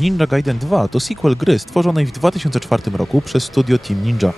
Ninja Gaiden 2 to sequel gry stworzonej w 2004 roku przez studio Team Ninja.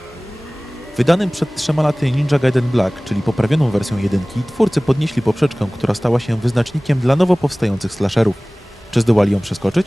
Wydanym przed trzema laty Ninja Gaiden Black, czyli poprawioną wersją jedynki, twórcy podnieśli poprzeczkę, która stała się wyznacznikiem dla nowo powstających slasherów. Czy zdołali ją przeskoczyć?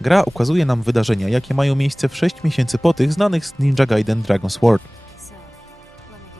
Gra ukazuje nam wydarzenia, jakie mają miejsce w 6 miesięcy po tych znanych z Ninja Gaiden Dragon Sword.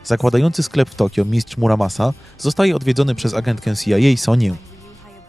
Zakładający sklep w Tokio mistrz Muramasa zostaje odwiedzony przez agentkę CIA Sonię.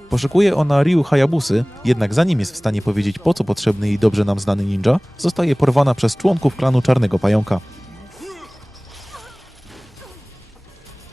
Poszukuje ona Ryu Hayabusy, jednak zanim jest w stanie powiedzieć po co potrzebny jej dobrze nam znany ninja, zostaje porwana przez członków klanu Czarnego Pająka.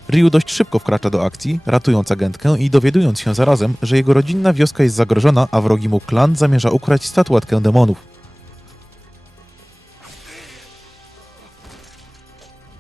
Ryu dość szybko wkracza do akcji, ratując agentkę i dowiadując się zarazem, że jego rodzinna wioska jest zagrożona, a wrogi mu klan zamierza ukraść statuetkę demonów.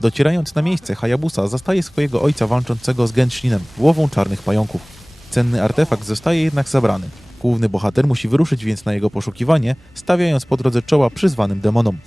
Docierając na miejsce, Hayabusa zastaje swojego ojca walczącego z Genshinem, głową czarnych pająków. Cenny artefakt zostaje jednak zabrany. Główny bohater musi wyruszyć więc na jego poszukiwanie, stawiając po drodze czoła przyzwanym demonom.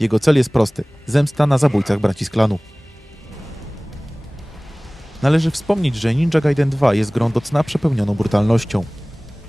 Jego cel jest prosty – zemsta na zabójcach braci z klanu. Należy wspomnieć, że Ninja Gaiden 2 jest grą do cna przepełnioną brutalnością.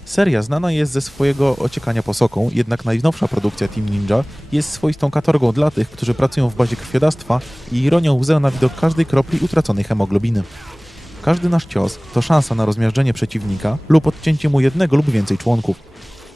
Seria znana jest ze swojego ociekania posoką, jednak najnowsza produkcja Team Ninja jest swoistą katorgą dla tych, którzy pracują w bazie krwiodawstwa i ronią łzę na widok każdej kropli utraconej hemoglobiny. Każdy nasz cios to szansa na rozmiażdżenie przeciwnika lub odcięcie mu jednego lub więcej członków.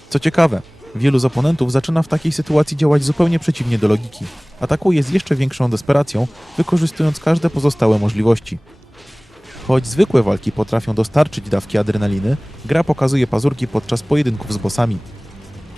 Co ciekawe, wielu z oponentów zaczyna w takiej sytuacji działać zupełnie przeciwnie do logiki. Atakuje z jeszcze większą desperacją, wykorzystując każde pozostałe możliwości. Choć zwykłe walki potrafią dostarczyć dawki adrenaliny, gra pokazuje pazurki podczas pojedynków z bossami.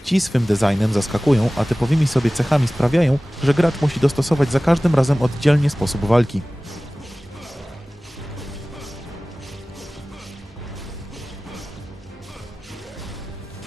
Ci swym designem zaskakują, a typowymi sobie cechami sprawiają, że gracz musi dostosować za każdym razem oddzielnie sposób walki.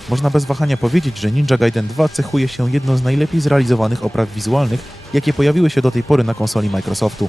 Można bez wahania powiedzieć, że Ninja Gaiden 2 cechuje się jedną z najlepiej zrealizowanych opraw wizualnych, jakie pojawiły się do tej pory na konsoli Microsoftu.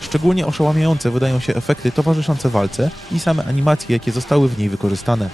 Szczególnie oszałamiające wydają się efekty towarzyszące walce i same animacje, jakie zostały w niej wykorzystane.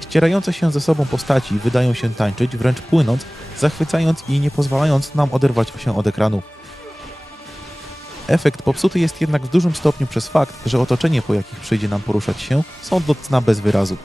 Ścierające się ze sobą postaci wydają się tańczyć, wręcz płynąc, zachwycając i nie pozwalając nam oderwać się od ekranu. Efekt popsuty jest jednak w dużym stopniu przez fakt, że otoczenie, po jakich przyjdzie nam poruszać się, są do cna bez wyrazu.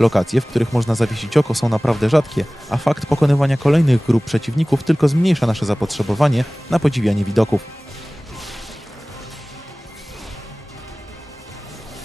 Lokacje, w których można zawiesić oko, są naprawdę rzadkie, a fakt pokonywania kolejnych grup przeciwników tylko zmniejsza nasze zapotrzebowanie na podziwianie widoków.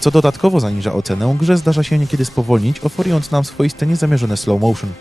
Co dodatkowo zaniża ocenę, grze zdarza się niekiedy spowolnić, oferując nam swoiste niezamierzone slow motion.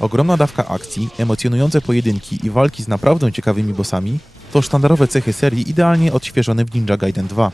Ogromna dawka akcji, emocjonujące pojedynki i walki z naprawdę ciekawymi bossami to sztandarowe cechy serii idealnie odświeżone w Ninja Gaiden 2.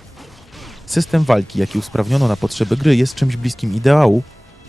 System walki, jaki usprawniono na potrzeby gry, jest czymś bliskim ideału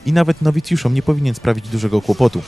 i nawet nowicjuszom nie powinien sprawić dużego kłopotu.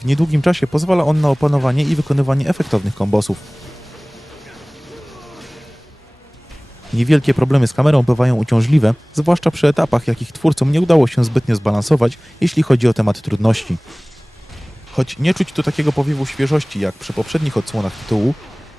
W niedługim czasie pozwala on na opanowanie i wykonywanie efektownych kombosów. Niewielkie problemy z kamerą bywają uciążliwe, zwłaszcza przy etapach, jakich twórcom nie udało się zbytnio zbalansować, jeśli chodzi o temat trudności. Choć nie czuć tu takiego powiewu świeżości jak przy poprzednich odsłonach tytułu,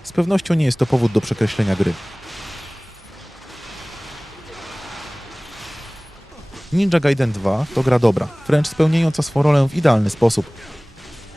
z pewnością nie jest to powód do przekreślenia gry. Ninja Gaiden 2 to gra dobra, wręcz spełniająca swą rolę w idealny sposób.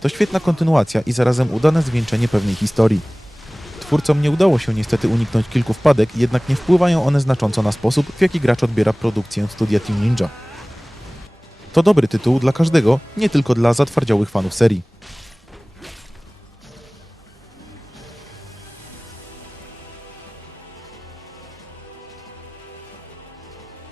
To świetna kontynuacja i zarazem udane zwieńczenie pewnej historii. Twórcom nie udało się niestety uniknąć kilku wpadek, jednak nie wpływają one znacząco na sposób, w jaki gracz odbiera produkcję studia Team Ninja. To dobry tytuł dla każdego, nie tylko dla zatwardziałych fanów serii.